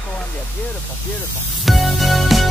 Columbia. Beautiful, beautiful.